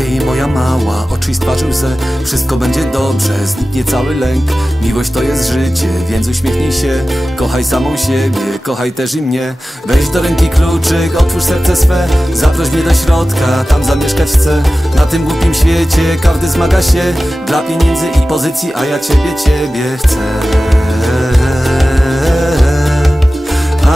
i stwarzy łzę Wszystko będzie dobrze, zniknie cały lęk. Miłość to jest życie, więc uśmiechnij się. Kochaj samą siebie, kochaj też i mnie. Weź do ręki kluczyk, otwórz serce swe. Zaproś mnie do środka, tam zamieszkać chcę. Na tym głupim świecie każdy zmaga się. Dla pieniędzy i pozycji, a ja ciebie, ciebie chcę.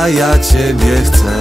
A ja ciebie chcę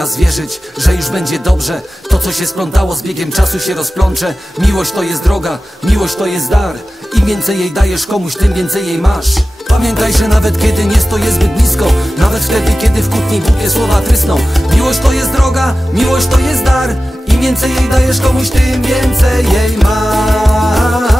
teraz wierzyć, że już będzie dobrze. To co się splątało z biegiem czasu się rozplącze. Miłość to jest droga, miłość to jest dar. Im więcej jej dajesz komuś, tym więcej jej masz. Pamiętaj, że nawet kiedy nie stoję zbyt blisko Nawet wtedy, kiedy w kłótni głupie słowa trysną. Miłość to jest droga, miłość to jest dar. Im więcej jej dajesz komuś, tym więcej jej masz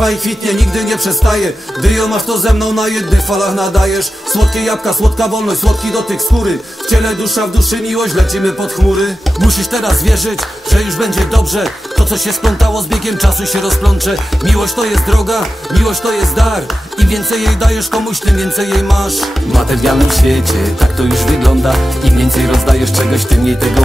trwa i kwitnie, nigdy nie przestaje. Gdy ją masz to ze mną na jednych falach nadajesz. Słodkie jabłka, słodka wolność, słodki dotyk skóry. W ciele dusza w duszy miłość, lecimy pod chmury. Musisz teraz wierzyć, że już będzie dobrze To co się splątało z biegiem czasu się rozplącze. Miłość to jest droga, miłość to jest dar. Im więcej jej dajesz komuś, tym więcej jej masz. W materialnym świecie tak to już wygląda. Im więcej rozdajesz czegoś, tym mniej tego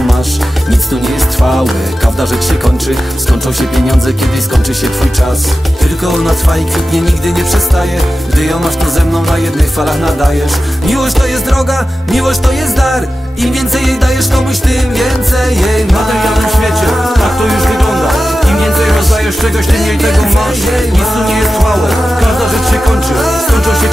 masz. Nic tu nie jest trwałe, każda rzecz się kończy. Skończą się pieniądze, kiedy skończy się twój czas. Tylko ona trwa i kwitnie, nigdy nie przestaje. Gdy ją masz to ze mną na jednych falach nadajesz. Miłość to jest droga, miłość to jest dar. Im więcej jej dajesz komuś, tym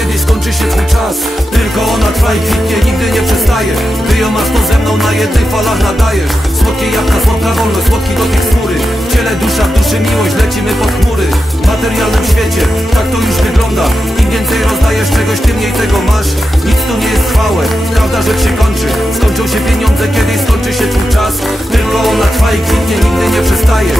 kiedy skończy się twój czas. Tylko ona trwa i kwitnie, nigdy nie przestaje. Gdy ją masz to ze mną na jednych falach nadajesz. Słodkie jabłka, słodka wolność, słodki dotyk skóry W ciele dusza, w duszy miłość, lecimy pod chmury. W materialnym świecie tak to już wygląda. Im więcej rozdajesz czegoś, tym mniej tego masz. Nic tu nie jest trwałe, każda rzecz się kończy